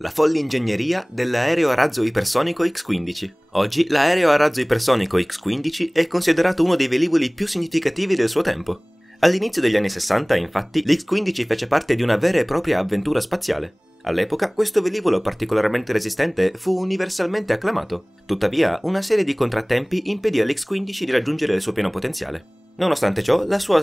La folle ingegneria dell'aereo a razzo ipersonico X-15. Oggi l'aereo a razzo ipersonico X-15 è considerato uno dei velivoli più significativi del suo tempo. All'inizio degli anni 60, infatti, l'X-15 fece parte di una vera e propria avventura spaziale. All'epoca questo velivolo particolarmente resistente fu universalmente acclamato. Tuttavia, una serie di contrattempi impedì all'X-15 di raggiungere il suo pieno potenziale. Nonostante ciò, la sua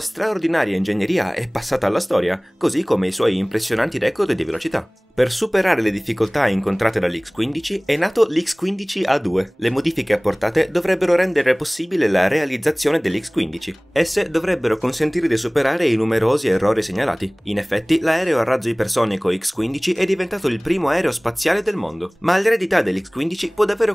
straordinaria ingegneria è passata alla storia, così come i suoi impressionanti record di velocità. Per superare le difficoltà incontrate dall'X-15 è nato l'X-15A2. Le modifiche apportate dovrebbero rendere possibile la realizzazione dell'X-15. Esse dovrebbero consentire di superare i numerosi errori segnalati. In effetti, l'aereo a razzo ipersonico X-15 è diventato il primo aereo spaziale del mondo, ma l'eredità dell'X-15 può davvero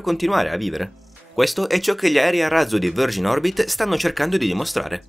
continuare a vivere. Questo è ciò che gli aerei a razzo di Virgin Orbit stanno cercando di dimostrare.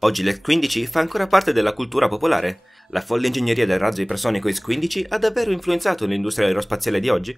Oggi l'X-15 fa ancora parte della cultura popolare. La folle ingegneria del razzo ipersonico X-15 ha davvero influenzato l'industria aerospaziale di oggi?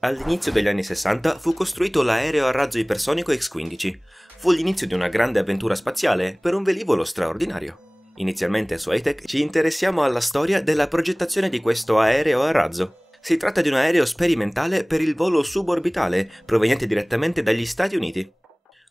All'inizio degli anni 60 fu costruito l'aereo a razzo ipersonico X-15. Fu l'inizio di una grande avventura spaziale per un velivolo straordinario. Inizialmente su ITEC ci interessiamo alla storia della progettazione di questo aereo a razzo. Si tratta di un aereo sperimentale per il volo suborbitale proveniente direttamente dagli Stati Uniti.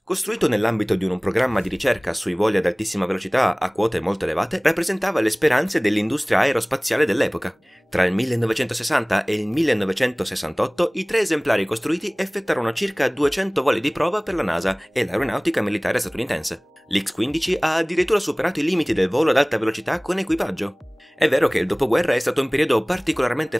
Costruito nell'ambito di un programma di ricerca sui voli ad altissima velocità a quote molto elevate, rappresentava le speranze dell'industria aerospaziale dell'epoca. Tra il 1960 e il 1968 i tre esemplari costruiti effettuarono circa 200 voli di prova per la NASA e l'aeronautica militare statunitense. L'X-15 ha addirittura superato i limiti del volo ad alta velocità con equipaggio. È vero che il dopoguerra è stato un periodo particolarmente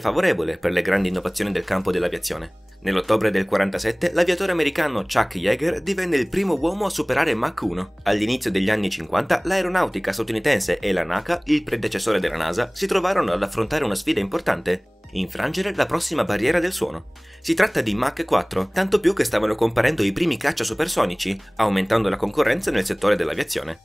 favorevole per le grandi innovazioni del campo dell'aviazione. Nell'ottobre del 47 l'aviatore americano Chuck Yeager divenne il primo uomo a superare Mach 1. All'inizio degli anni 50 l'aeronautica statunitense e la NACA, il predecessore della NASA, si trovarono ad affrontare una sfida importante, infrangere la prossima barriera del suono. Si tratta di Mach 4, tanto più che stavano comparendo i primi caccia supersonici, aumentando la concorrenza nel settore dell'aviazione.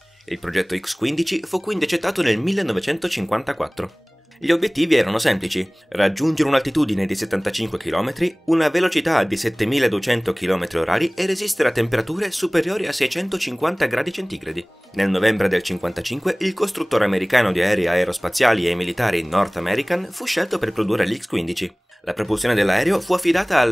Il progetto X-15 fu quindi accettato nel 1954. Gli obiettivi erano semplici, raggiungere un'altitudine di 75 km, una velocità di 7200 km/h e resistere a temperature superiori a 650 gradi centigradi. Nel novembre del 55 il costruttore americano di aerei aerospaziali e militari North American fu scelto per produrre l'X-15. La propulsione dell'aereo fu affidata al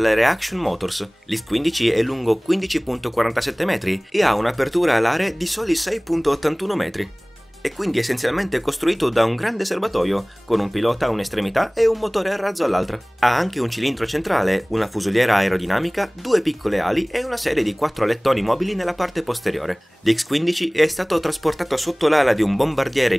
Reaction Motors. L'X-15 è lungo 15.47 metri e ha un'apertura alare di soli 6.81 metri è quindi essenzialmente costruito da un grande serbatoio, con un pilota a un'estremità e un motore a razzo all'altra. Ha anche un cilindro centrale, una fusoliera aerodinamica, due piccole ali e una serie di quattro alettoni mobili nella parte posteriore. L'X-15 è stato trasportato sotto l'ala di un bombardiere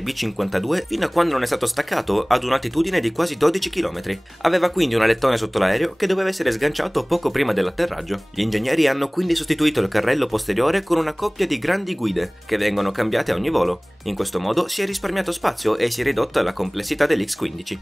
B-52 fino a quando non è stato staccato ad un'altitudine di quasi 12 km. Aveva quindi un alettone sotto l'aereo che doveva essere sganciato poco prima dell'atterraggio. Gli ingegneri hanno quindi sostituito il carrello posteriore con una coppia di grandi guide, che vengono cambiate a ogni volo. In questo questo modo si è risparmiato spazio e si è ridotta la complessità dell'X-15.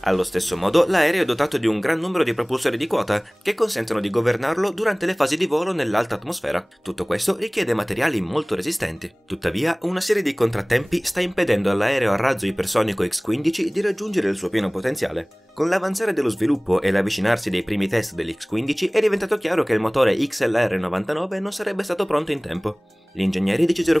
Allo stesso modo, l'aereo è dotato di un gran numero di propulsori di quota che consentono di governarlo durante le fasi di volo nell'alta atmosfera. Tutto questo richiede materiali molto resistenti. Tuttavia, una serie di contrattempi sta impedendo all'aereo a razzo ipersonico X-15 di raggiungere il suo pieno potenziale. Con l'avanzare dello sviluppo e l'avvicinarsi dei primi test dell'X-15 è diventato chiaro che il motore XLR-99 non sarebbe stato pronto in tempo. Gli ingegneri decisero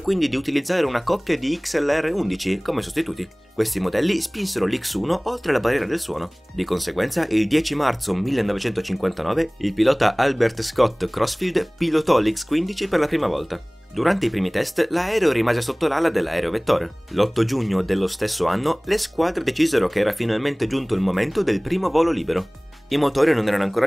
quindi di utilizzare una coppia di XLR-11 come sostituti. Questi modelli spinsero l'X1 oltre la barriera del suono. Di conseguenza, il 10 marzo 1959, il pilota Albert Scott Crossfield pilotò l'X15 per la prima volta. Durante i primi test, l'aereo rimase sotto l'ala dell'aereo vettore. L'8 giugno dello stesso anno, le squadre decisero che era finalmente giunto il momento del primo volo libero. I motori non erano ancora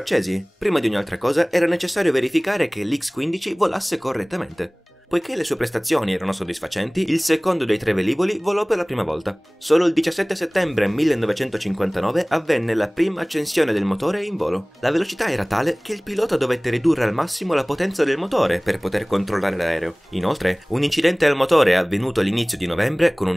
accesi. Prima di ogni altra cosa era necessario verificare che l'X-15 volasse correttamente. Poiché le sue prestazioni erano soddisfacenti, il secondo dei tre velivoli volò per la prima volta. Solo il 17 settembre 1959 avvenne la prima accensione del motore in volo. La velocità era tale che il pilota dovette ridurre al massimo la potenza del motore per poter controllare l'aereo. Inoltre, un incidente al motore avvenuto all'inizio di novembre con un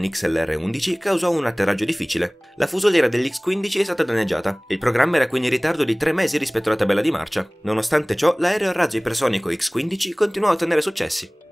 XLR-11 causò un atterraggio difficile. La fusoliera dell'X-15 è stata danneggiata. Il programma era quindi in ritardo di tre mesi rispetto alla tabella di marcia. Nonostante ciò, l'aereo a razzo ipersonico X-15 continuò a ottenere successi.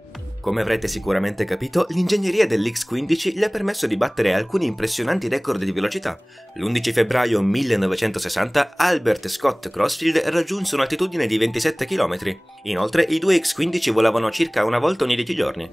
Come avrete sicuramente capito, l'ingegneria dell'X-15 gli ha permesso di battere alcuni impressionanti record di velocità. L'11 febbraio 1960 Albert Scott Crossfield raggiunse un'altitudine di 27 km. Inoltre i due X-15 volavano circa una volta ogni 10 giorni.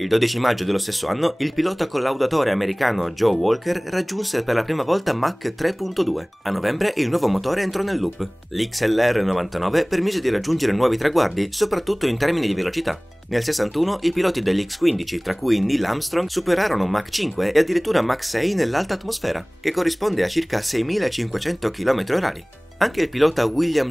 Il 12 maggio dello stesso anno, il pilota collaudatore americano Joe Walker raggiunse per la prima volta Mach 3.2. A novembre il nuovo motore entrò nel loop. L'XLR 99 permise di raggiungere nuovi traguardi, soprattutto in termini di velocità. Nel 61 i piloti dell'X-15, tra cui Neil Armstrong, superarono Mach 5 e addirittura Mach 6 nell'alta atmosfera, che corrisponde a circa 6500 km/h. Anche il pilota William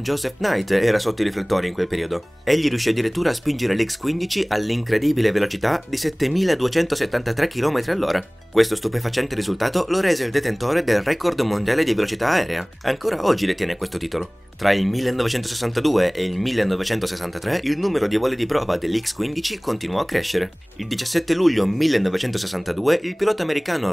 Joseph Knight era sotto i riflettori in quel periodo. Egli riuscì addirittura a spingere l'X-15 all'incredibile velocità di 7273 km all'ora. Questo stupefacente risultato lo rese il detentore del record mondiale di velocità aerea. Ancora oggi detiene questo titolo. Tra il 1962 e il 1963 il numero di voli di prova dell'X-15 continuò a crescere. Il 17 luglio 1962 il pilota americano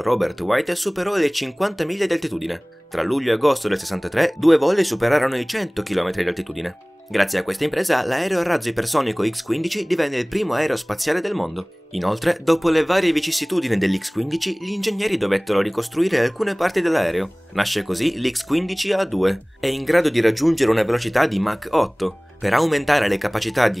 Robert White superò le 50 miglia di altitudine. Tra luglio e agosto del 63 due voli superarono i 100 km di altitudine. Grazie a questa impresa, l'aereo a razzo ipersonico X-15 divenne il primo aereo spaziale del mondo. Inoltre, dopo le varie vicissitudini dell'X-15, gli ingegneri dovettero ricostruire alcune parti dell'aereo. Nasce così l'X-15A2, è in grado di raggiungere una velocità di Mach 8. Per aumentare le capacità di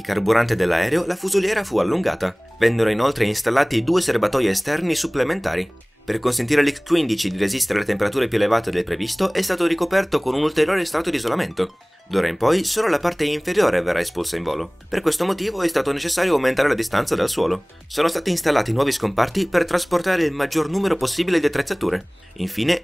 carburante dell'aereo, la fusoliera fu allungata. Vennero inoltre installati due serbatoi esterni supplementari. Per consentire all'X-15 di resistere alle temperature più elevate del previsto, è stato ricoperto con un ulteriore strato di isolamento. D'ora in poi solo la parte inferiore verrà espulsa in volo. Per questo motivo è stato necessario aumentare la distanza dal suolo. Sono stati installati nuovi scomparti per trasportare il maggior numero possibile di attrezzature. Infine,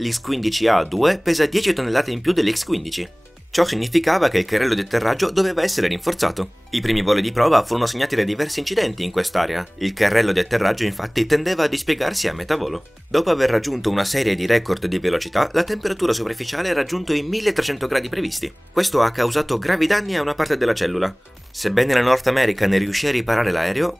l'X-15A2 pesa 10 tonnellate in più dell'X-15. Ciò significava che il carrello di atterraggio doveva essere rinforzato. I primi voli di prova furono segnati da diversi incidenti in quest'area. Il carrello di atterraggio infatti tendeva a dispiegarsi a metà volo. Dopo aver raggiunto una serie di record di velocità, la temperatura superficiale ha raggiunto i 1300 gradi previsti. Questo ha causato gravi danni a una parte della cellula. Sebbene la North America ne riuscì a riparare l'aereo,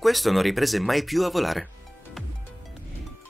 questo non riprese mai più a volare.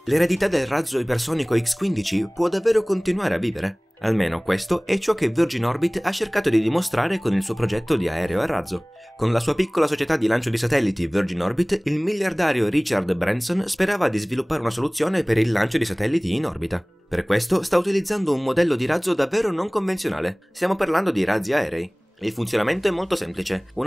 L'eredità del razzo ipersonico X-15 può davvero continuare a vivere. Almeno questo è ciò che Virgin Orbit ha cercato di dimostrare con il suo progetto di aereo a razzo. Con la sua piccola società di lancio di satelliti Virgin Orbit, il miliardario Richard Branson sperava di sviluppare una soluzione per il lancio di satelliti in orbita. Per questo sta utilizzando un modello di razzo davvero non convenzionale. Stiamo parlando di razzi aerei. Il funzionamento è molto semplice. Un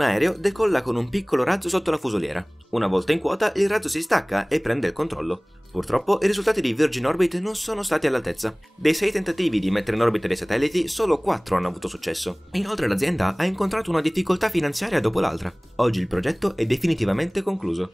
aereo decolla con un piccolo razzo sotto la fusoliera. Una volta in quota, il razzo si stacca e prende il controllo. Purtroppo i risultati di Virgin Orbit non sono stati all'altezza. Dei sei tentativi di mettere in orbita dei satelliti, solo quattro hanno avuto successo. Inoltre l'azienda ha incontrato una difficoltà finanziaria dopo l'altra. Oggi il progetto è definitivamente concluso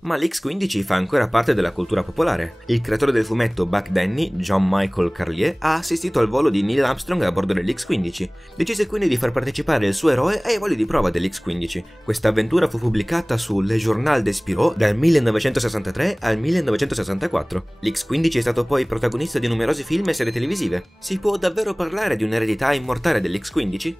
ma l'X-15 fa ancora parte della cultura popolare. Il creatore del fumetto Buck Danny, John Michael Carlier, ha assistito al volo di Neil Armstrong a bordo dell'X-15. Decise quindi di far partecipare il suo eroe ai voli di prova dell'X-15. Questa avventura fu pubblicata su Le Journal des Spirou dal 1963 al 1964. L'X-15 è stato poi protagonista di numerosi film e serie televisive. Si può davvero parlare di un'eredità immortale dell'X-15?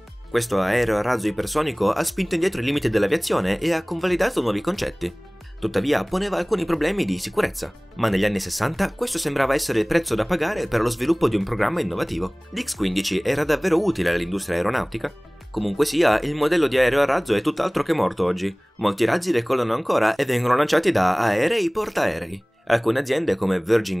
Questo aereo a razzo ipersonico ha spinto indietro i limiti dell'aviazione e ha convalidato nuovi concetti. Tuttavia poneva alcuni problemi di sicurezza, ma negli anni 60 questo sembrava essere il prezzo da pagare per lo sviluppo di un programma innovativo. L'X-15 era davvero utile all'industria aeronautica? Comunque sia, il modello di aereo a razzo è tutt'altro che morto oggi. Molti razzi decollano ancora e vengono lanciati da aerei portaerei. Alcune aziende come Virgin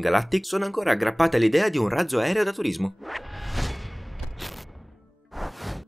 Galactic sono ancora aggrappate all'idea di un razzo aereo da turismo.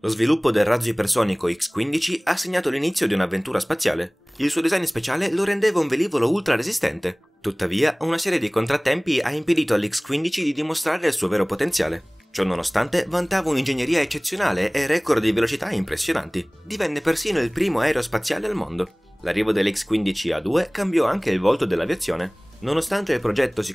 Lo sviluppo del razzo ipersonico X-15 ha segnato l'inizio di un'avventura spaziale. Il suo design speciale lo rendeva un velivolo ultra resistente. Tuttavia, una serie di contrattempi ha impedito all'X-15 di dimostrare il suo vero potenziale. Ciò nonostante, vantava un'ingegneria eccezionale e record di velocità impressionanti. Divenne persino il primo aereo spaziale al mondo. L'arrivo dell'X-15A2 cambiò anche il volto dell'aviazione. Nonostante il progetto si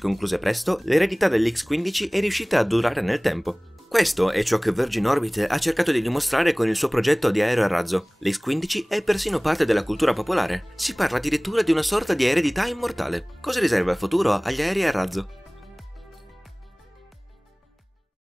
concluse presto, l'eredità dell'X-15 è riuscita a durare nel tempo. Questo è ciò che Virgin Orbit ha cercato di dimostrare con il suo progetto di aereo a razzo. L'X-15 è persino parte della cultura popolare. Si parla addirittura di una sorta di eredità immortale. Cosa riserva il futuro agli aerei a razzo?